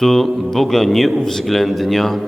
Kto Boga nie uwzględnia,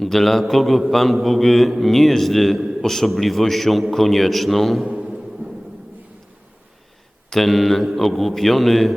dla kogo Pan Bóg nie jest osobliwością konieczną, ten ogłupiony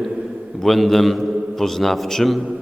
błędem poznawczym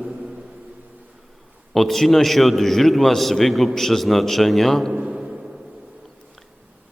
odcina się od źródła swego przeznaczenia,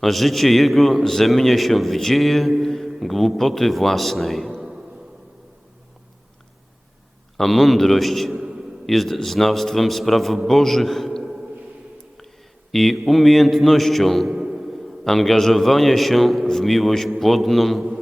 a życie jego zamienia się w dzieje głupoty własnej. A mądrość jest znawstwem spraw Bożych i umiejętnością angażowania się w miłość płodną,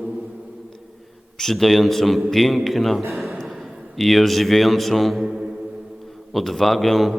przydającą piękna i ożywiającą odwagę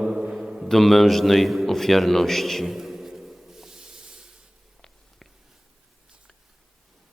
do mężnej ofiarności.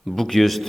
Bóg jest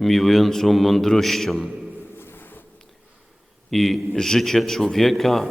miłującą mądrością i życie człowieka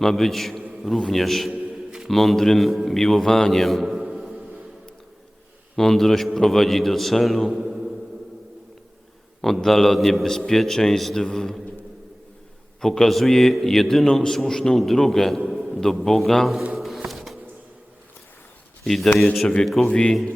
ma być również mądrym miłowaniem. Mądrość prowadzi do celu, oddala od niebezpieczeństw, pokazuje jedyną słuszną drogę do Boga i daje człowiekowi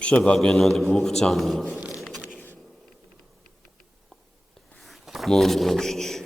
przewagę nad głupcami. Mądrość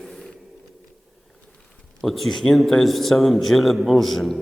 odciśnięta jest w całym dziele Bożym.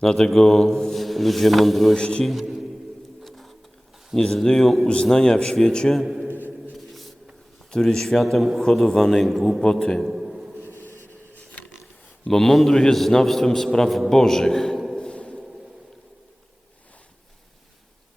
Dlatego ludzie mądrości nie znajdują uznania w świecie, który światem hodowanej głupoty. Bo mądrość jest znawstwem spraw Bożych.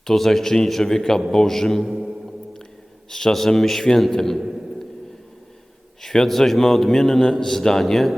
To zaś czyni człowieka Bożym z czasem świętym. Świat zaś ma odmienne zdanie,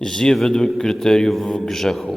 żyje według kryteriów grzechu.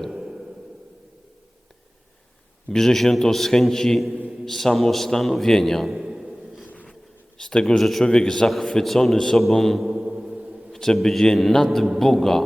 Bierze się to z chęci samostanowienia, z tego, że człowiek zachwycony sobą chce być nad Boga,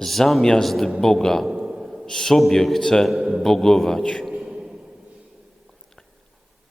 zamiast Boga, sobie chce bogować.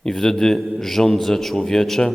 I wtedy żądze człowiecze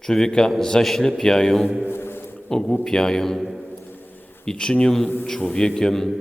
człowieka zaślepiają, ogłupiają i czynią człowiekiem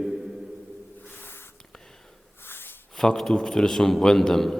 faktów, które są błędem.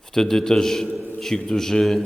Wtedy też ci, którzy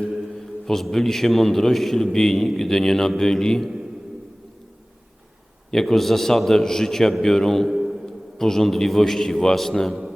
pozbyli się mądrości lub jej nigdy nie nabyli, jako zasadę życia biorą porządliwości własne.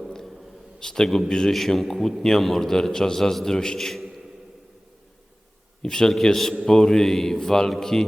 Z tego bierze się kłótnia, mordercza zazdrość i wszelkie spory i walki.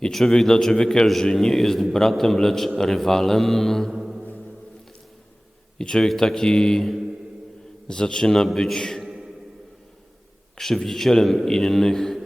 I człowiek dla człowieka, że nie jest bratem, lecz rywalem. I człowiek taki zaczyna być krzywdzicielem innych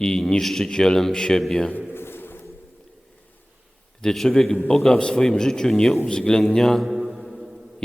i niszczycielem siebie. Gdy człowiek Boga w swoim życiu nie uwzględnia,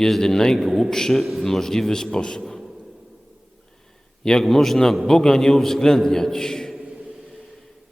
jest najgłupszy w możliwy sposób. Jak można Boga nie uwzględniać?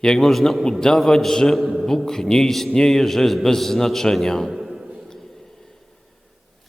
Jak można udawać, że Bóg nie istnieje, że jest bez znaczenia?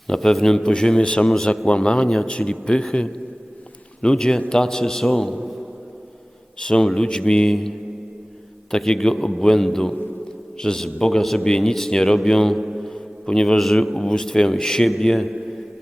Na pewnym poziomie samozakłamania, czyli pychy, ludzie tacy są. Są ludźmi takiego obłędu, że z Boga sobie nic nie robią, ponieważ ubóstwiają siebie,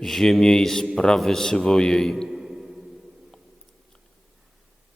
ziemię i sprawy swojej.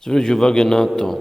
Zwróć uwagę na to,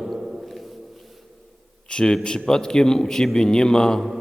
czy przypadkiem u Ciebie nie ma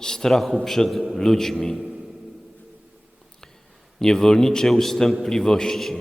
strachu przed ludźmi, niewolniczej ustępliwości,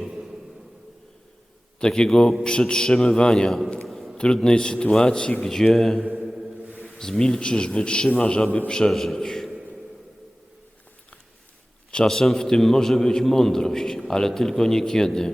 takiego przytrzymywania trudnej sytuacji, gdzie zmilczysz, wytrzymasz, aby przeżyć. Czasem w tym może być mądrość, ale tylko niekiedy.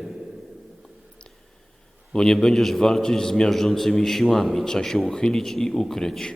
Bo nie będziesz walczyć z miażdżącymi siłami, trzeba się uchylić i ukryć.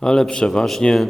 Ale przeważnie,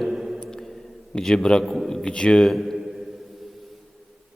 gdzie, braku, gdzie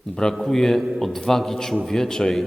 brakuje odwagi człowieczej,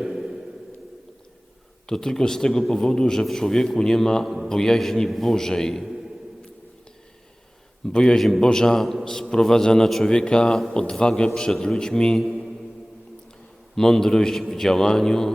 to tylko z tego powodu, że w człowieku nie ma bojaźni Bożej. Bojaźń Boża sprowadza na człowieka odwagę przed ludźmi, mądrość w działaniu,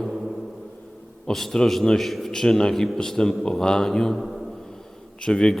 ostrożność w czynach i postępowaniu. Człowiek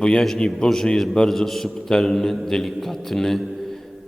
bojaźni Bożej jest bardzo subtelny, delikatny,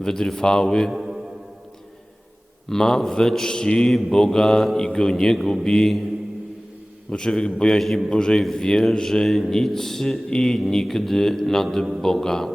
wytrwały. Ma we czci Boga i go nie gubi, bo człowiek bojaźni Bożej wie, że nic i nigdy nad Boga.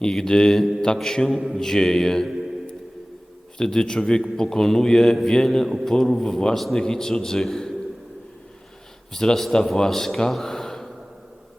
I gdy tak się dzieje, wtedy człowiek pokonuje wiele oporów własnych i cudzych. Wzrasta w łaskach,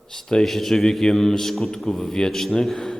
staje się człowiekiem skutków wiecznych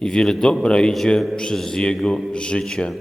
i wiele dobra idzie przez jego życie.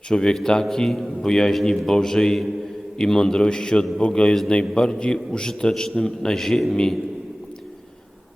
Człowiek taki, bojaźni Bożej i mądrości od Boga jest najbardziej użytecznym na ziemi.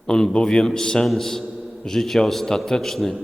On bowiem sens życia ostateczny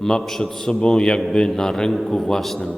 ma przed sobą jakby na ręku własnym.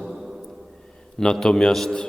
Natomiast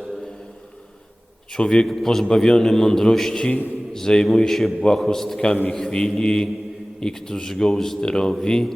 człowiek pozbawiony mądrości zajmuje się błahostkami chwili i którzy go uzdrowi,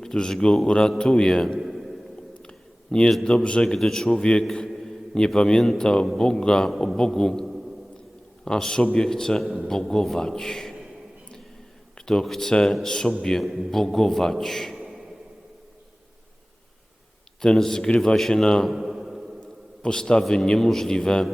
którzy go uratuje. Nie jest dobrze, gdy człowiek nie pamięta o Boga, o Bogu, a sobie chce bogować. Kto chce sobie bogować, ten zgrywa się na postawy niemożliwe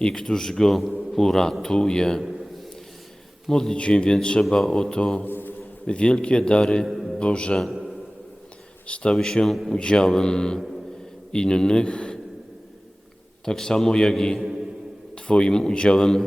i któż go uratuje. Modlić się więc trzeba o to, by wielkie dary Boże stały się udziałem innych, tak samo jak i Twoim udziałem,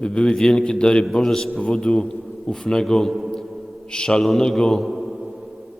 by były wielkie dary Boże z powodu ufnego, szalonego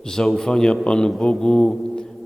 zaufania Panu Bogu,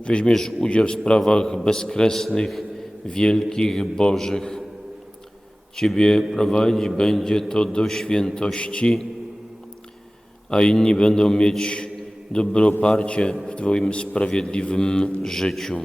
weźmiesz udział w sprawach bezkresnych, wielkich, bożych. Ciebie prowadzić będzie to do świętości, a inni będą mieć dobre oparcie w Twoim sprawiedliwym życiu.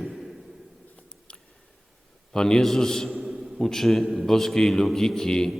Pan Jezus uczy boskiej logiki.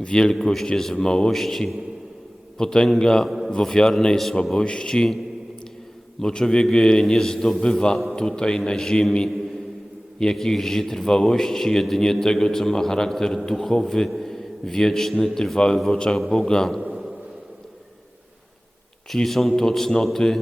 Wielkość jest w małości, potęga w ofiarnej słabości, bo człowiek nie zdobywa tutaj na ziemi jakichś trwałości, jedynie tego, co ma charakter duchowy, wieczny, trwały w oczach Boga. Czyli są to cnoty,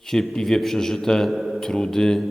cierpliwie przeżyte trudy,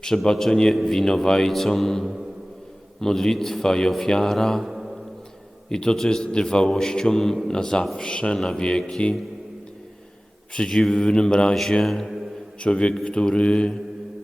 przebaczenie winowajcom, modlitwa i ofiara i to, co jest trwałością na zawsze, na wieki. W przeciwnym razie człowiek, który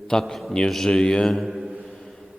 tak nie żyje,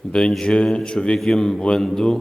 będzie człowiekiem błędu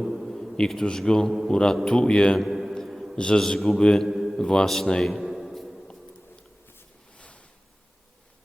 i któż go uratuje ze zguby własnej.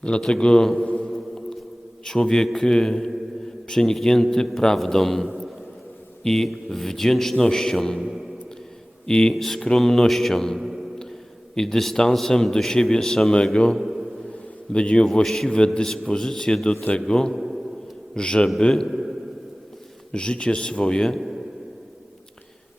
Dlatego człowiek y, przeniknięty prawdą i wdzięcznością i skromnością i dystansem do siebie samego będzie miał właściwe dyspozycje do tego, żeby życie swoje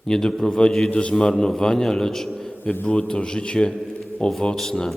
nie doprowadzić do zmarnowania, lecz by było to życie owocne,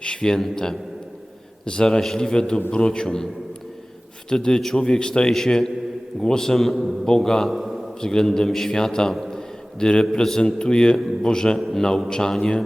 święte, zaraźliwe dobrocią. Wtedy człowiek staje się głosem Boga względem świata, gdy reprezentuje Boże nauczanie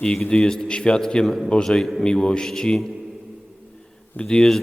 i gdy jest świadkiem Bożej miłości, gdy jest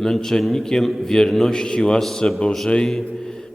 męczennikiem wierności łasce Bożej,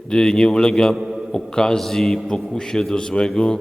gdy nie ulega okazji pokusie do złego,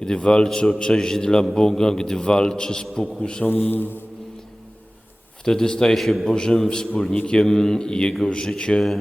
gdy walczy o cześć dla Boga, gdy walczy z pokusą, wtedy staje się Bożym wspólnikiem i jego życie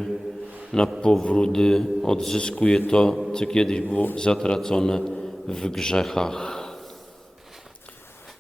na powrót odzyskuje to, co kiedyś było zatracone w grzechach.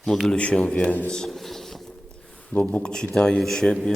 Módl się więc, bo Bóg Ci daje siebie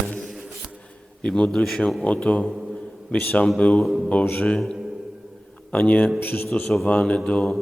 i módl się o to, byś sam był Boży, a nie przystosowany do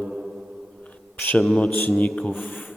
przemocników.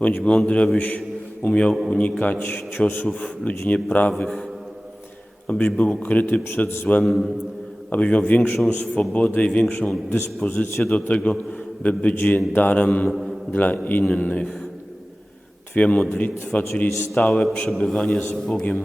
Bądź mądry, abyś umiał unikać ciosów ludzi nieprawych, abyś był ukryty przed złem, abyś miał większą swobodę i większą dyspozycję do tego, by być darem dla innych. Twoja modlitwa, czyli stałe przebywanie z Bogiem,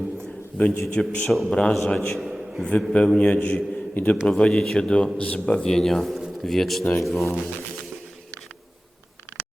będzie Cię przeobrażać, wypełniać i doprowadzić Cię do zbawienia wiecznego.